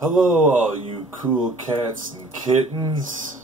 Hello, all you cool cats and kittens.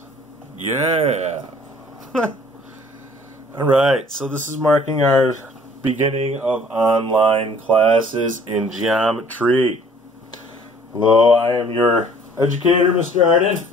Yeah. Alright, so this is marking our beginning of online classes in geometry. Hello, I am your educator, Mr. Arden.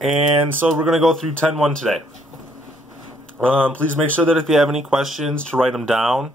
And so we're going to go through 10.1 today. Um, please make sure that if you have any questions to write them down.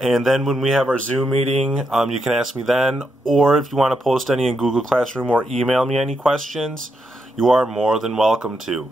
And then when we have our Zoom meeting, um, you can ask me then. Or if you want to post any in Google Classroom or email me any questions, you are more than welcome to.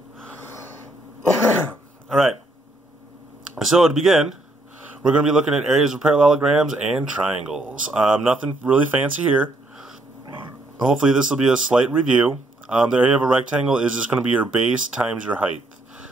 All right. So to begin, we're going to be looking at areas of parallelograms and triangles. Um, nothing really fancy here. Hopefully this will be a slight review. Um, the area of a rectangle is just going to be your base times your height.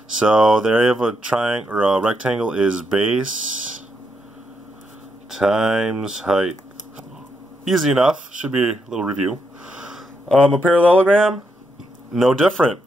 So the area of a triangle or a rectangle is base times height. Easy enough. Should be a little review. Um, a parallelogram, no different.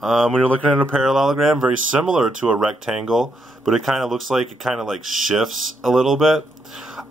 Um, when you're looking at a parallelogram, very similar to a rectangle, but it kind of looks like it kind of like shifts a little bit.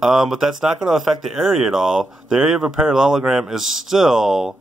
Um, but that's not going to affect the area at all. The area of a parallelogram is still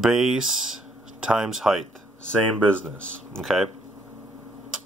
base times height. Same business. Okay.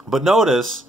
But notice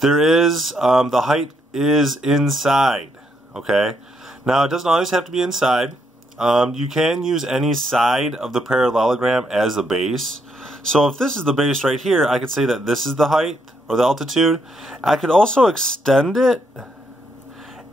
there is um, the height is inside. Okay? Now, it doesn't always have to be inside. Um, you can use any side of the parallelogram as a base. So if this is the base right here, I could say that this is the height or the altitude. I could also extend it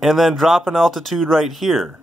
and then drop an altitude right here.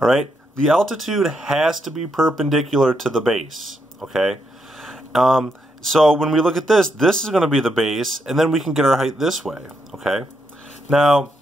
All right? The altitude has to be perpendicular to the base. Okay? Um, so when we look at this, this is going to be the base, and then we can get our height this way. Okay? Now,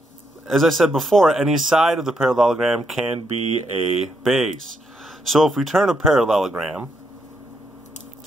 as I said before, any side of the parallelogram can be a base. So if we turn a parallelogram,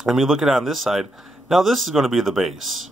and we look at it on this side, now this is going to be the base.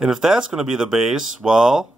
And if that's going to be the base, well,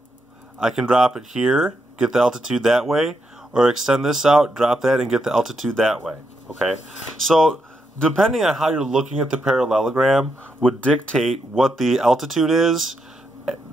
I can drop it here, get the altitude that way, or extend this out, drop that, and get the altitude that way. Okay? So, depending on how you're looking at the parallelogram, would dictate what the altitude is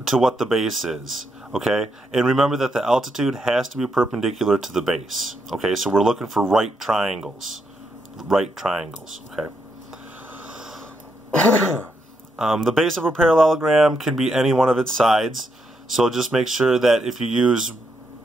to what the base is. Okay, and remember that the altitude has to be perpendicular to the base. Okay, so we're looking for right triangles. Right triangles, okay. um, the base of a parallelogram can be any one of its sides, so just make sure that if you use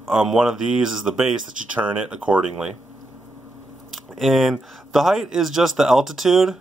um, one of these as the base that you turn it accordingly. And the height is just the altitude.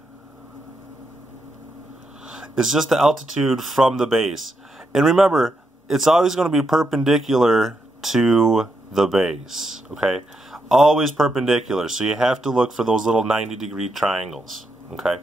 It's just the altitude from the base. And remember, it's always going to be perpendicular to the base, okay? Always perpendicular, so you have to look for those little 90 degree triangles, okay?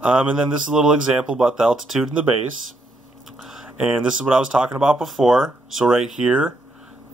Um, and then this is a little example about the altitude and the base. And this is what I was talking about before. So right here,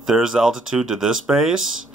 there's the altitude to this base.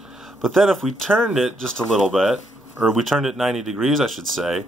But then if we turned it just a little bit, or we turned it 90 degrees, I should say,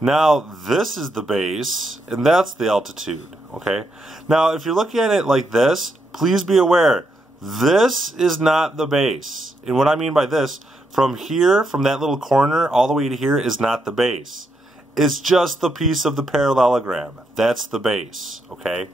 now this is the base, and that's the altitude, okay? Now, if you're looking at it like this, please be aware, this is not the base. And what I mean by this, from here, from that little corner, all the way to here is not the base. It's just the piece of the parallelogram. That's the base, okay?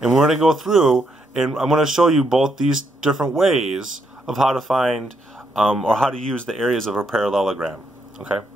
And we're going to go through, and I'm going to show you both these different ways of how to find um, or how to use the areas of a parallelogram, okay?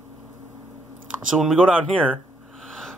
So when we go down here,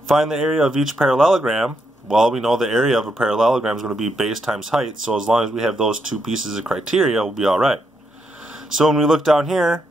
find the area of each parallelogram, well, we know the area of a parallelogram is going to be base times height, so as long as we have those two pieces of criteria, we'll be alright. So when we look down here,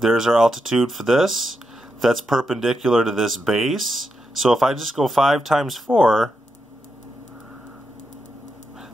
there's our altitude for this. That's perpendicular to this base. So if I just go 5 times 4,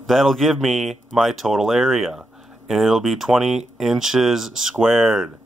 that'll give me my total area. And it'll be 20 inches squared.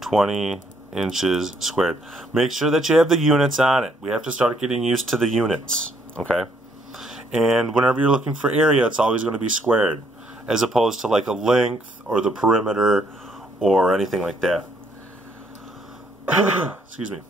20 inches squared. Make sure that you have the units on it. We have to start getting used to the units, okay? And whenever you're looking for area, it's always going to be squared, as opposed to like a length or the perimeter or anything like that. Excuse me.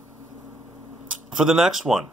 For the next one,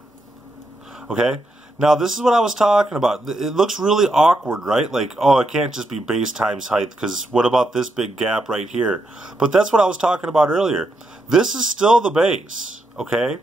okay? Now, this is what I was talking about. It looks really awkward, right? Like, oh, it can't just be base times height, because what about this big gap right here? But that's what I was talking about earlier. This is still the base, okay?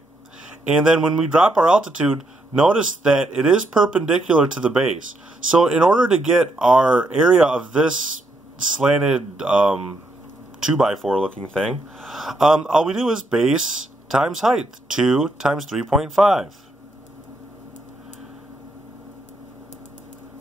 And then when we drop our altitude, notice that it is perpendicular to the base. So in order to get our area of this slanted um, 2 by 4 looking thing. Um, all we do is base times height, 2 times 3.5.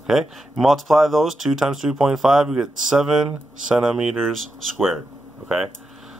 Okay, multiply those, 2 times 3.5, we get 7 centimeters squared. Okay,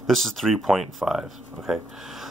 this is 3.5. Okay,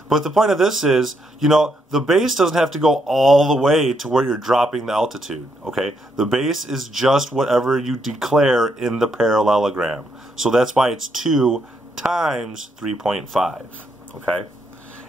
but the point of this is, you know, the base doesn't have to go all the way to where you're dropping the altitude. Okay, the base is just whatever you declare in the parallelogram. So that's why it's 2 times 3.5. Okay,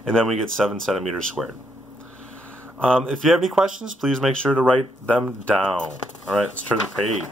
and then we get 7 centimeters squared. Um, if you have any questions, please make sure to write them down. All right, let's turn the page.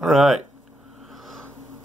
All right.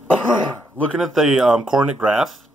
Looking at the um, coordinate graph.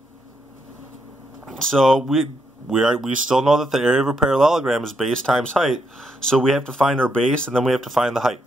So we we are we still know that the area of a parallelogram is base times height. So we have to find our base and then we have to find the height.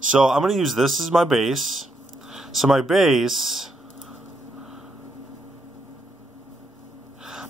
So I'm going to use this as my base. So my base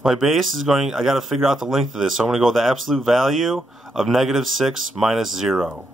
My base is going, I got to figure out the length of this. So I'm going to go with the absolute value of negative 6 minus 0.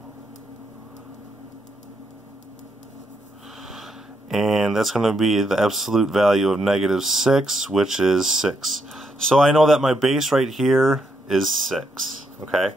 And that's going to be the absolute value of negative 6, which is 6. So I know that my base right here is 6. Okay?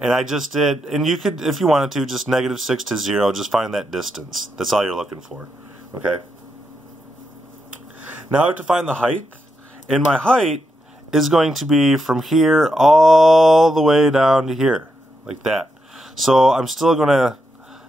And I just did, and you could, if you wanted to, just negative 6 to 0, just find that distance. That's all you're looking for. Okay? Now I have to find the height. And my height is going to be from here all the way down to here, like that. So I'm still going to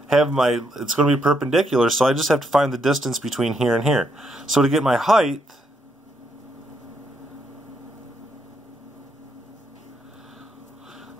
have my, it's going to be perpendicular, so I just have to find the distance between here and here. So to get my height,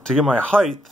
to get my height,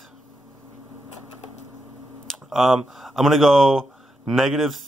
um, I'm going to go negative,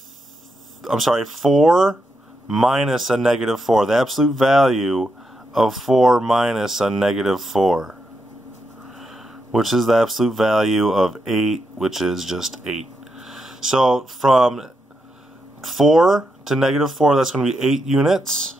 I'm sorry, 4 minus a negative 4. The absolute value of 4 minus a negative 4, which is the absolute value of 8, which is just 8. So from 4 to negative 4, that's going to be 8 units.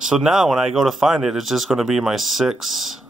So now when I go to find it, it's just going to be my 6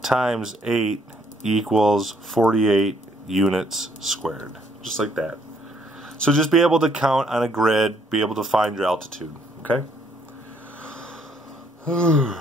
times 8 equals 48 units squared. Just like that. So just be able to count on a grid, be able to find your altitude. Okay?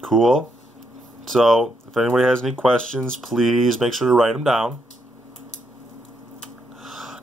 cool. So if anybody has any questions, please make sure to write them down.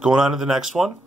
Going on to the next one.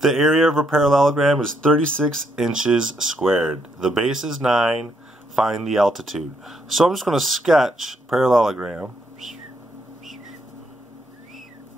The area of a parallelogram is 36 inches squared. The base is 9. Find the altitude. So I'm just going to sketch parallelogram.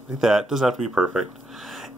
Like that. Doesn't have to be perfect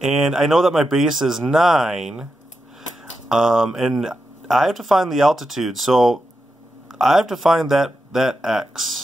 and I know that my base is 9 um, and I have to find the altitude so I have to find that that X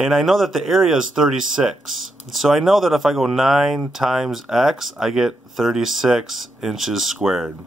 and I know that the area is 36 so I know that if I go 9 times X I get 36 inches squared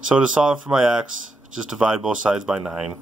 so to solve for my X just divide both sides by 9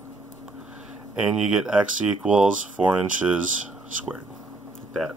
and you get X equals 4 inches squared like that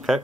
okay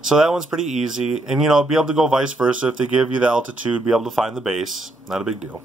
so that one's pretty easy. And, you know, be able to go vice versa. If they give you the altitude, be able to find the base. Not a big deal.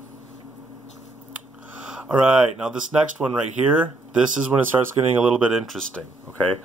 Alright, now this next one right here, this is when it starts getting a little bit interesting, okay?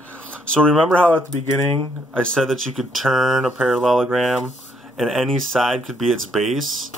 So remember how at the beginning I said that you could turn a parallelogram and any side could be its base?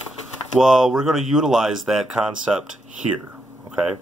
Well, we're going to utilize that concept here, okay?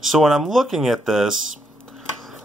So when I'm looking at this,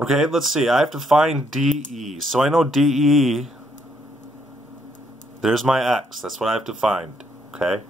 Okay, let's see. I have to find DE. So I know DE, there's my X. That's what I have to find. Okay?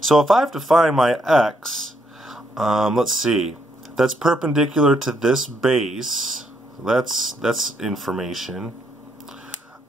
So if I have to find my X, um, let's see. That's perpendicular to this base. That's, that's information.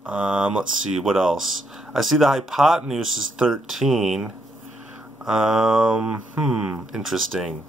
Um, let's see, what else? I see the hypotenuse is 13. Um, hmm, interesting.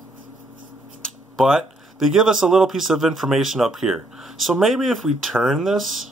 But they give us a little piece of information up here. So maybe if we turn this,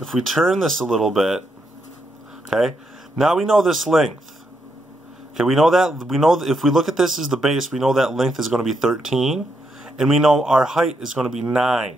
if we turn this a little bit, okay, now we know this length. Okay, we know that, we know if we look at this as the base, we know that length is going to be 13, and we know our height is going to be 9.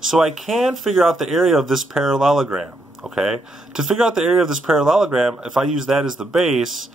So I can figure out the area of this parallelogram, okay? To figure out the area of this parallelogram, if I use that as the base,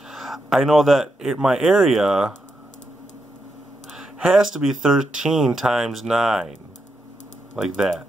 I know that it, my area has to be 13 times 9 like that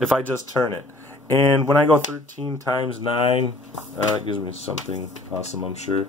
if I just turn it And when I go 13 times 9, uh, that gives me something awesome, I'm sure.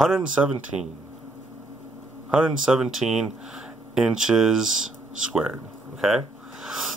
117. 117 inches squared. Okay?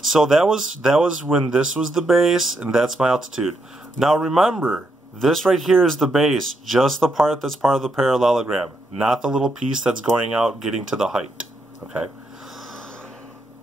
So that was that was when this was the base and that's my altitude. Now remember, this right here is the base, just the part that's part of the parallelogram, not the little piece that's going out getting to the height. Okay?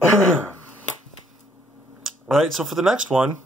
Alright, so for the next one,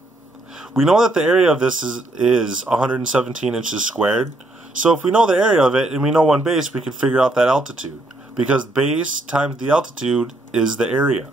we know that the area of this is, is 117 inches squared. So if we know the area of it and we know one base, we can figure out that altitude. Because base times the altitude is the area.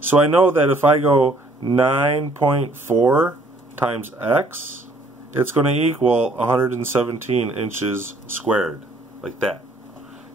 So I know that if I go 9.4 times x, it's going to equal 117 inches squared. Like that.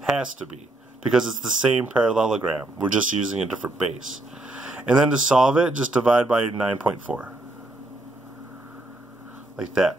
Has to be. Because it's the same parallelogram. We're just using a different base. And then to solve it, just divide by 9.4. Like that.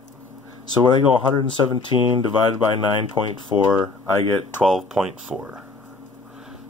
So when I go 117 divided by 9.4, I get 12.4.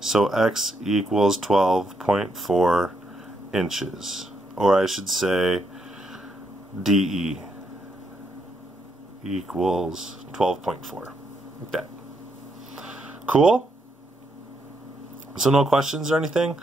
So x equals 12.4 inches. Or I should say DE equals 12.4. Like that. Cool? So no questions or anything?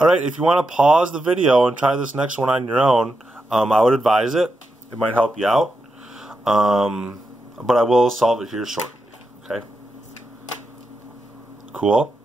Alright, if you want to pause the video and try this next one on your own, um, I would advise it. It might help you out. Um, but I will solve it here shortly. Okay? Cool?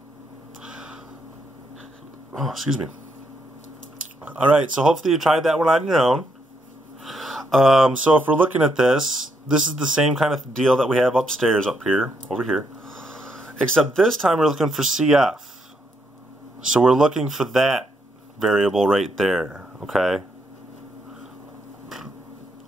Oh, excuse me. Alright, so hopefully you tried that one on your own. Um, so if we're looking at this, this is the same kind of deal that we have upstairs up here, over here. Except this time we're looking for CF. So we're looking for that variable right there, okay?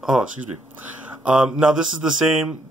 Oh, excuse me. Um, now this is the same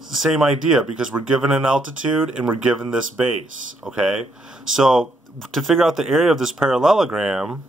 same idea because we're given an altitude and we're given this base, okay? So to figure out the area of this parallelogram,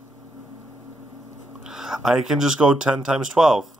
I can just go 10 times 12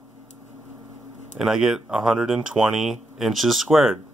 and I get 120 inches squared.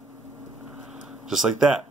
Just like that.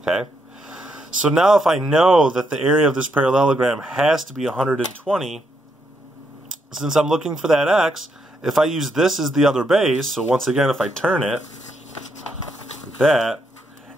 Okay? So now if I know that the area of this parallelogram has to be 120, since I'm looking for that x, if I use this as the other base, so once again if I turn it, like that,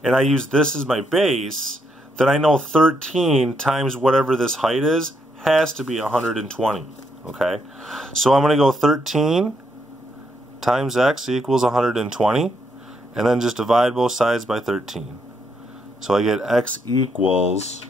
and I use this as my base, then I know 13 times whatever this height is has to be 120. Okay? So I'm going to go 13 times x equals 120, and then just divide both sides by 13. So I get x equals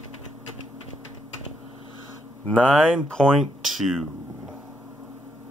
9.2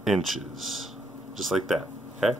inches. Just like that. Okay?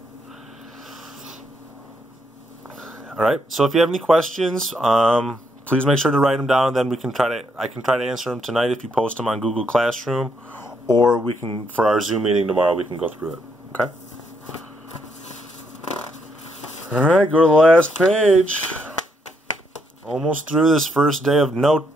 Alright, so if you have any questions, um, please make sure to write them down and then we can try to I can try to answer them tonight if you post them on Google Classroom or we can for our Zoom meeting tomorrow we can go through it. Okay? Alright, go to the last page. Almost through this first day of note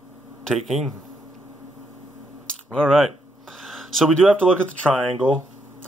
taking. Alright. So we do have to look at the triangle.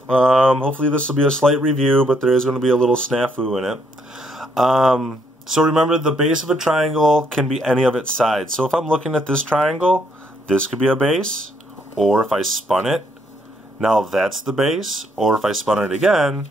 Um, hopefully this will be a slight review, but there is going to be a little snafu in it. Um, so remember, the base of a triangle can be any of its sides. So if I'm looking at this triangle, this could be a base, or if I spun it, now that's the base, or if I spun it again,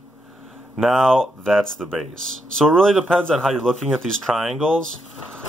now that's the base. So it really depends on how you're looking at these triangles,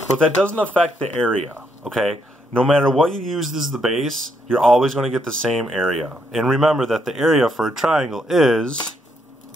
but that doesn't affect the area, okay? No matter what you use as the base, you're always going to get the same area. And remember that the area for a triangle is,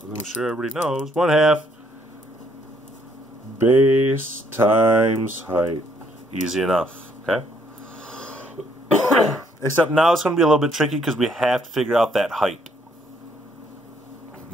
I'm sure everybody knows, one half base times height. Easy enough, okay? Except now it's going to be a little bit tricky because we have to figure out that height.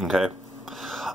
Okay?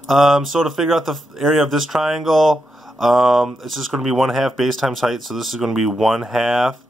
Um, so to figure out the area of this triangle, um, it's just going to be 1 half base times height, so this is going to be 1 half.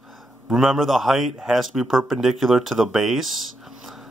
Remember the height has to be perpendicular to the base,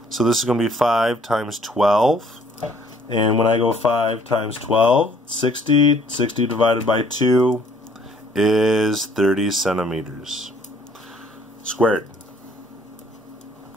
so this is going to be 5 times 12. And when I go 5 times 12, 60, 60 divided by 2 is 30 centimeters squared.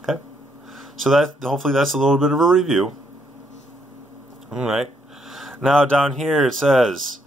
Okay? So that hopefully that's a little bit of a review. All right. Now down here it says,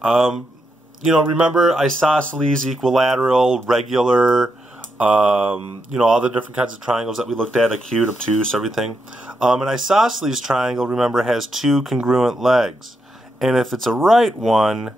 um, you know, remember isosceles, equilateral, regular, um, you know, all the different kinds of triangles that we looked at, acute, obtuse, everything. Um, an isosceles triangle, remember, has two congruent legs. And if it's a right one,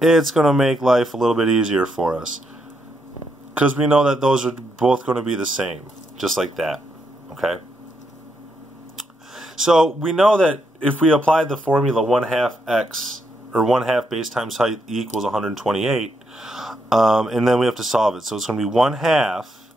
it's going to make life a little bit easier for us. Because we know that those are both going to be the same, just like that. Okay? So we know that if we apply the formula 1 half x, or 1 half base times height equals 128, um, and then we have to solve it. So it's going to be 1 half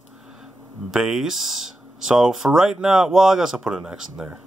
base. So for right now, well, I guess I'll put an x in there.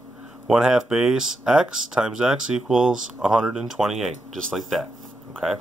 1 half base x times x equals 128, just like that. Okay.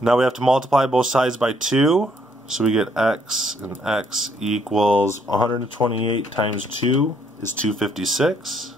Now we have to multiply both sides by 2. So we get x and x equals 128 times 2 is 256.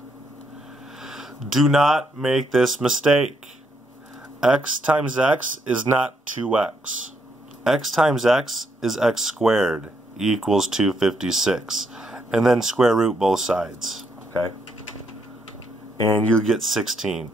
Do not make this mistake. X times x is not 2x. x times x is x squared equals 256. And then square root both sides. Okay? And you get 16.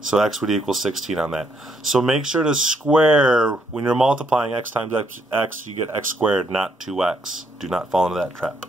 So x would equal 16 on that. So make sure to square, when you're multiplying x times x, x you get x squared, not 2x. Do not fall into that trap.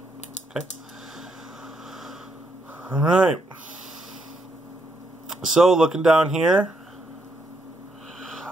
Okay? Alright. So looking down here,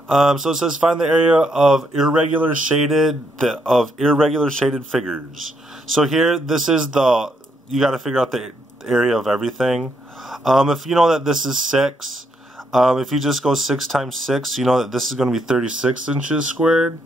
um, so it says find the area of irregular shaded the, of irregular shaded figures. So here, this is the you got to figure out the area of everything. Um, if you know that this is six, um, if you just go 6 times 6, you know that this is going to be 36 inches squared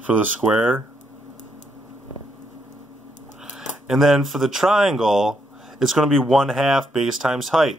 for the square. And then for the triangle, it's going to be 1 half base times height.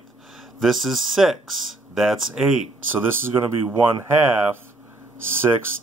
This is 6. That's 8. So this is going to be 1 half 6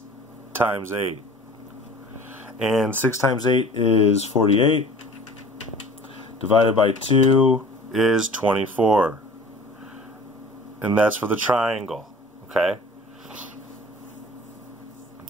times 8. And 6 times 8 is 48. Divided by 2 is 24. And that's for the triangle, okay?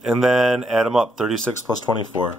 And then add them up, 36 plus 24.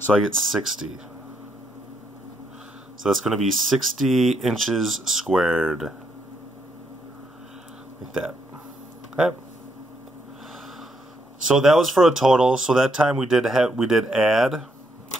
So I get 60. So that's going to be 60 inches squared. Like that. Okay. So that was for a total. So that time we did have we did add.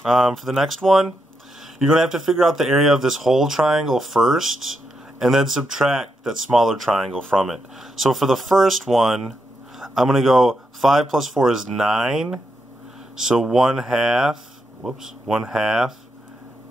Um, for the next one, you're going to have to figure out the area of this whole triangle first and then subtract that smaller triangle from it. So for the first one, I'm going to go 5 plus 4 is 9. So 1 half, whoops, 1 half,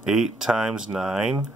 8 times 9.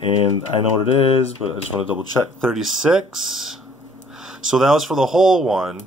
And I know what it is, but I just want to double check. 36. So that was for the whole one.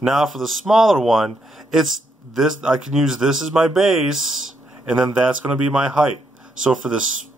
Now for the smaller one, it's this. I can use this as my base and then that's going to be my height. So for this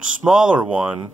smaller one,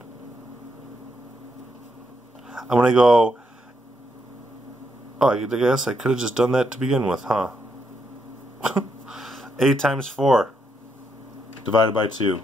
I'm going to go, oh, I guess I could have just done that to begin with, huh? 8 times 4 divided by 2.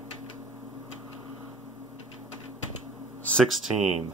16.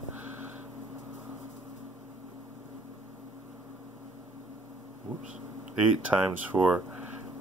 Whoops. 8 times 4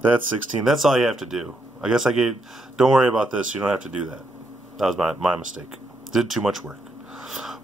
that's 16. That's all you have to do. I guess I gave, don't worry about this, you don't have to do that. That was my, my mistake. Did too much work.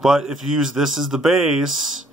But if you use this as the base,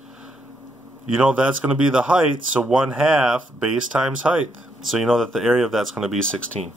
you know that's going to be the height, so 1 half base times height. So you know that the area of that's going to be 16.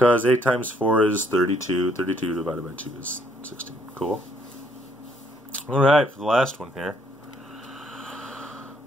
Because 8 times 4 is 32, 32 divided by 2 is 16. Cool. Alright, for the last one here.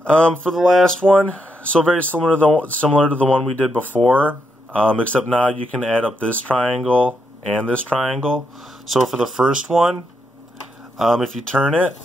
Um, for the last one, so very similar to the similar to the one we did before, um, except now you can add up this triangle and this triangle. So for the first one, um, if you turn it,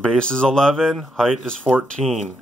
base is 11, height is 14.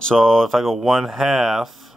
So if I go one half,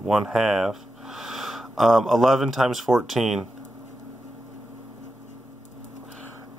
one half, um, 11 times 14.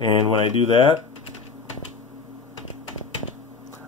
And when I do that,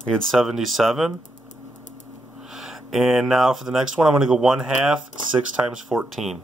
I get 77. And now for the next one, I'm going to go 1 half, 6 times 14.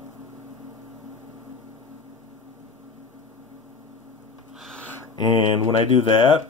And when I do that,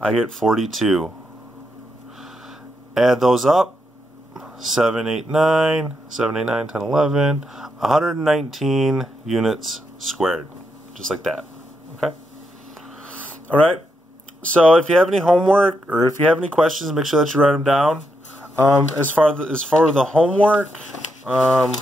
I get 42. Add those up. 7, 8, 9, 7, 8, 9, 10, 11, 119 units squared. Just like that. Okay? Alright? So if you have any homework or if you have any questions, make sure that you write them down. Um, as far the, as far as the homework, um,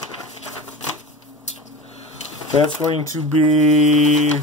that's going to be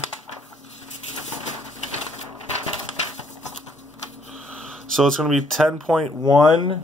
so it's going to be 10.1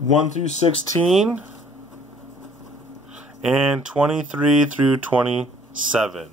1 through 16 and 23 through 27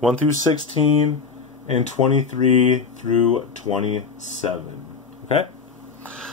1 through 16 and 23 through 27 okay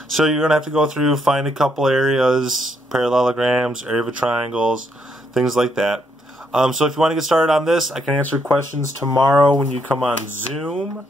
so you're going to have to go through, find a couple areas, parallelograms, area of triangles, things like that. Um, so if you want to get started on this, I can answer questions tomorrow when you come on Zoom.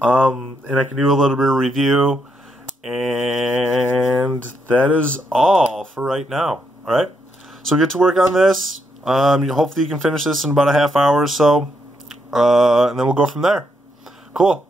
Um, and I can do a little bit of review. And that is all for right now. Alright? So get to work on this. Um, hopefully you can finish this in about a half hour or so. Uh, and then we'll go from there. Cool.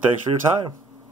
Thanks for your time.